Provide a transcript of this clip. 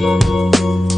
嗯。